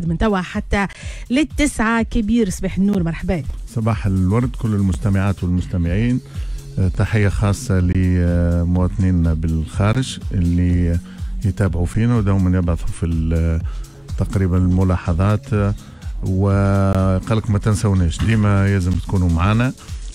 من توا حتى للتسعة. كبير صباح النور مرحبا. صباح الورد كل المستمعات والمستمعين. آه، تحية خاصة لمواطنينا بالخارج اللي يتابعوا فينا ودوما يبعثوا في تقريبا الملاحظات. وقالك ما تنسوناش ديما لازم تكونوا معنا.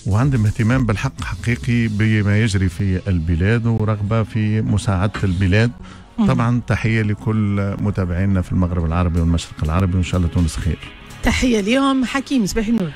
وعندهم اهتمام بالحق حقيقي بما يجري في البلاد ورغبة في مساعدة البلاد. طبعا تحية لكل متابعينا في المغرب العربي والمشرق العربي وإن شاء الله تونس خير. تحية اليوم حكيم صباح النور.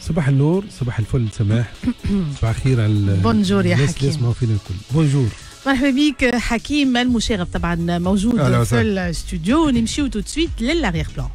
صباح النور صباح الفل سماح. صباح الخير على bonjour يا حكيم. اللي فينا الكل. bonjour. مرحبا بك حكيم المشاغب طبعا موجود في الاستوديو. نمشيو tout de suite ل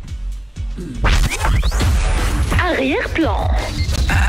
l'arrière-plan arrière-plan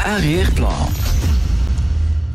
arrière-plan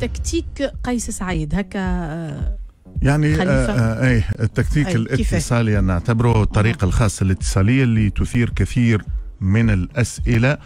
تكتيك قيس سعيد. هكا يعني آه آه إيه التكتيك أي الاتصالي نعتبره الطريقة الخاصه الاتصالية اللي تثير كثير من الأسئلة.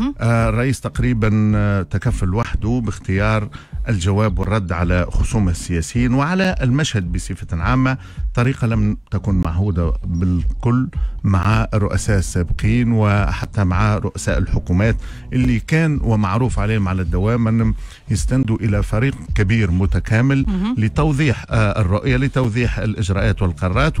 آه الرئيس تقريبا آه، تكفل وحده باختيار الجواب والرد على خصومه السياسيين وعلى المشهد بصفة عامة. طريقة لم تكن معهودة بالكل مع الرؤساء السابقين وحتى مع رؤساء الحكومات اللي كان ومعروف عليهم على الدوام أنهم يستندوا إلى فريق كبير متكامل لتوضيح آه، الرؤية لتوضيح الإجراءات والقرارات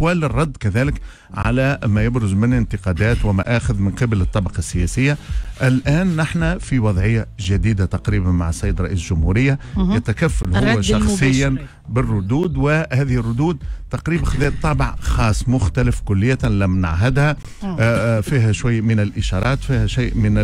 وللرد كذلك على ما يبرز من انتقادات ومآخذ من قبل الطبقة السياسية. الآن نحن في وضعية جديدة تقريبا مع السيد رئيس الجمهورية. يتكفل هو شخصيا بالردود وهذه الردود تقريبا خذت طابع خاص مختلف كلية لم نعهدها. آه، آه، فيها شوي من الإشارات فيها شيء من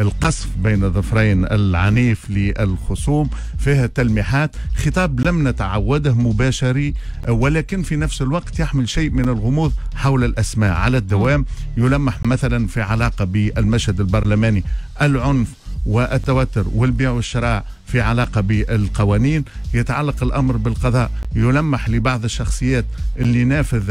القصف بين الظفرين العنيف للخصوم فيها تلميحات. خطاب لم نتعوده مباشري ولكن في نفس الوقت يحمل شيء من الغموض حول الأسماء. على الدوام يلمح مثلا في علاقة بالمشهد البرلماني العنف والتوتر والبيع والشراء في علاقة بالقوانين. يتعلق الأمر بالقضاء. يلمح لبعض الشخصيات اللي نافذ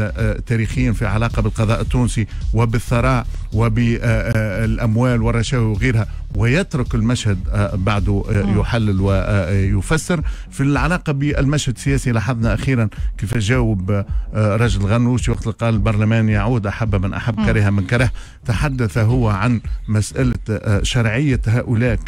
آه، تاريخيا في علاقة بالقضاء التونسي وبالثراء وبالأموال والرشاوي وغيرها ويترك المشهد آه، بعده آه، يحلل ويفسر في العلاقة بالمشهد السياسي لاحظنا أخيرا كيف جاوب رجل غنوش وقت قال البرلمان يعود أحب من أحب كره من كره. تحدث هو عن مسألة شرعية هؤلاء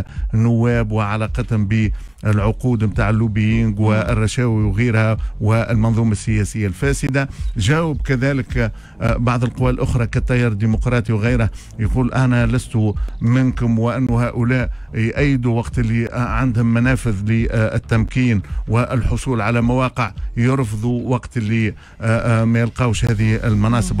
كنواب وعلاقتهم be بالعقود نتاع اللوبينج والرشاوي وغيرها والمنظومه السياسية الفاسدة. جاوب كذلك آه، بعض القوى الأخرى كالتيار الديمقراطي وغيره يقول أنا لست منكم وأن هؤلاء يأيدوا وقت اللي عندهم منافذ للتمكين والحصول على مواقع يرفضوا وقت اللي آه، آه، ما يلقاوش هذه المناصب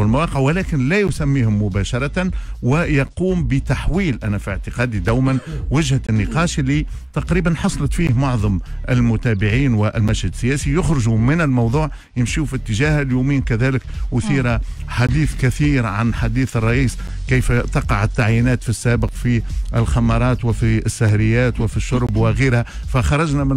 والمواقع ولكن لا يسميهم مباشرة ويقوم بتحويل أنا في اعتقادي دوما وجهة النقاش اللي تقريبا حصلت فيه معظم المتابعين والمشهد السياسي يخرجوا من الموضوع يمشوا في اتجاه اليومين كذلك. أثير حديث كثير عن حديث الرئيس كيف تقع التعيينات في السابق في الخمارات وفي السهريات وفي الشرب وغيرها. فخرجنا من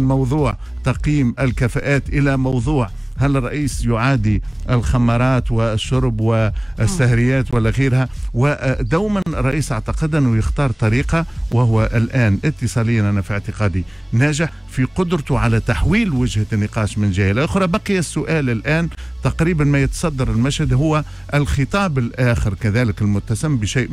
موضوع تقييم الكفاءات إلى موضوع هل الرئيس يعادي الخمارات والشرب والسهريات ولا غيرها ودوما الرئيس اعتقد أنه يختار طريقة وهو الآن اتصاليا أنا في اعتقادي ناجح في قدرته على تحويل وجهة النقاش من جهة إلى أخرى. بقي السؤال الآن تقريبا ما يتصدر المشهد هو الخطاب الآخر كذلك المتسم بشيء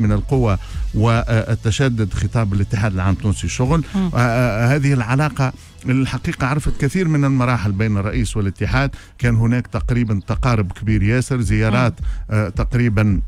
من القوة والتشدد خطاب الاتحاد العام التونسي الشغل. آه، آه، هذه العلاقة الحقيقة عرفت كثير من المراحل بين الرئيس والاتحاد. كان هناك تقريبا تقارب كبير. ياسر زيارات آه تقريبا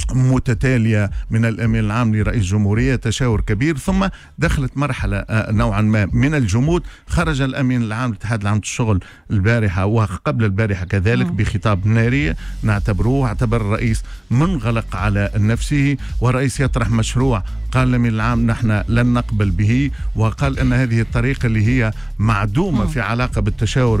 متتالية من الأمين العام لرئيس الجمهورية تشاور كبير ثم دخلت مرحلة آه، نوعا ما من الجمود. خرج الأمين العام للاتحاد العام للشغل البارحة وقبل البارحة كذلك بخطاب ناري نعتبروه اعتبر الرئيس منغلق على نفسه. والرئيس يطرح مشروع قال الأمين العام نحن لن نقبل به. وقال أن هذه الطريقة اللي هي معدومة في علاقة بالتشاور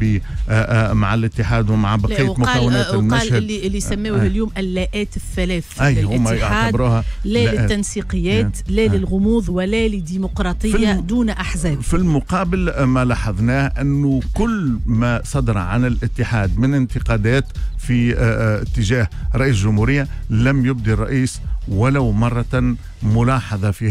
آه، آه، مع الاتحاد ومع بقية مكونات المشهد وقال اللي, اللي سموه اليوم اللاءات الثلاث. أي هم يعتبروها لا للتنسيقيات لا للغموض ولا لديمقراطية دون أحزاب. في المقابل ما لاحظناه أنه كل ما صدر عن الاتحاد من انتقادات في آه، آه، اتجاه رئيس الجمهورية لم يبدي الرئيس ولو مرة ملاحظة في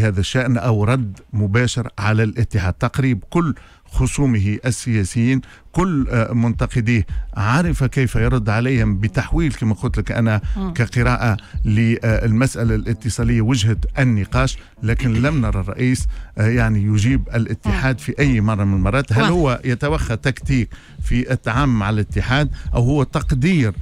هذا الشأن أو رد مباشر على الاتحاد. تقريب كل خصومه السياسيين كل آه، منتقديه عرف كيف يرد عليهم بتحويل كما قلت لك أنا كقراءة للمسألة الاتصالية وجهة النقاش. لكن لم نرى الرئيس آه، يعني يجيب الاتحاد في أي مرة من المرات. هل هو يتوخى تكتيك في التعامل مع الاتحاد أو هو تقدير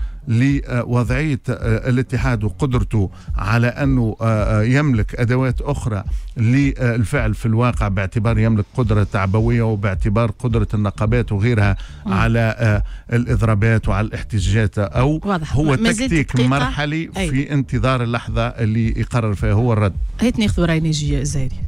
لوضعية آه، الاتحاد وقدرته على أنه آه، آه، يملك أدوات أخرى للفعل في الواقع باعتبار يملك قدرة تعبويه وباعتبار قدرة النقابات وغيرها م. على الإضرابات وعلى الاحتجاجات. أو واضح. هو تكتيك مرحلي أي. في انتظار اللحظة اللي يقرر فيها. هو الرد. هيت ناخذ راي نجي زاري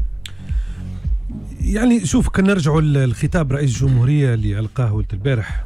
يعني شوف كان نرجعوا للخطاب رئيس الجمهورية اللي ألقاه ولد البارح.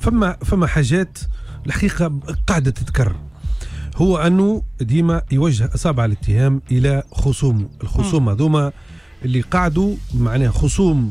فما فما حاجات الحقيقة قاعدة تتكرر. هو أنه ديما يوجه اصابع الاتهام إلى خصومه الخصوم هذوما اللي قعدوا معناها خصوم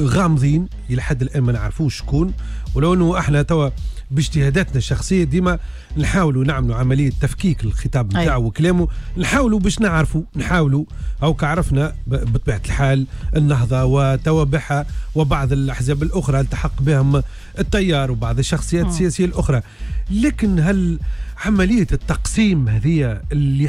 غامضين إلى حد الآن ما نعرفوش شكون. ولو أنه إحنا توا باجتهاداتنا الشخصية ديما نحاولوا نعملوا عملية تفكيك الخطاب نتاعو وكلامه. نحاولوا باش نعرفوا نحاولوا أو كعرفنا بطبيعة الحال النهضة وتوابعها وبعض الأحزاب الأخرى التحق بهم التيار وبعض الشخصيات السياسية الأخرى. لكن هل عملية التقسيم هذه اللي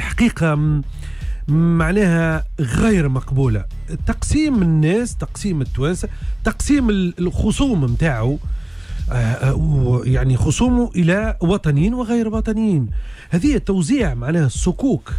حقيقة معناها غير مقبولة؟ تقسيم الناس تقسيم التوانسة تقسيم الخصوم نتاعو يعني خصومه إلى وطنيين وغير وطنيين هذه توزيع معناها الصكوك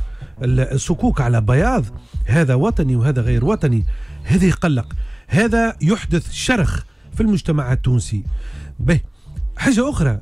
الصكوك على بياض هذا وطني وهذا غير وطني. هذا يقلق هذا يحدث شرخ في المجتمع التونسي. به حاجة أخرى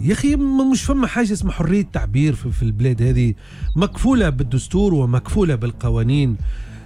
يا أخي مش فما حاجة اسمها حرية تعبير في البلاد هذه؟ مكفولة بالدستور ومكفولة بالقوانين.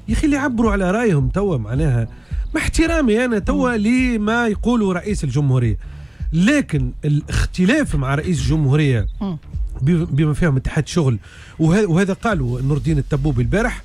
يا أخي اللي يعبروا على رأيهم توا معناها مع احترامي أنا توا لما يقولوا رئيس الجمهورية. لكن الاختلاف مع رئيس الجمهورية بما فيهم اتحاد شغل. وهذا قالوا نور الدين التبوبي البارح.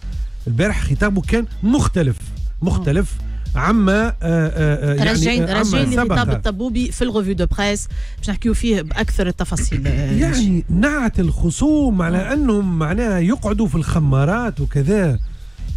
البارح خطابه كان مختلف مختلف عما آه، آه، آه، يعني راجعين لخطاب الطبوبي في ال revue de presse باش نحكيو فيه بأكثر التفاصيل. يعني نعت الخصوم على أنهم معناها يقعدوا في الخمارات وكذا.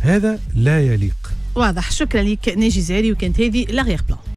هذا لا يليق. واضح. شكرا لك ناجي زاري وكانت هذه l'arrière-plan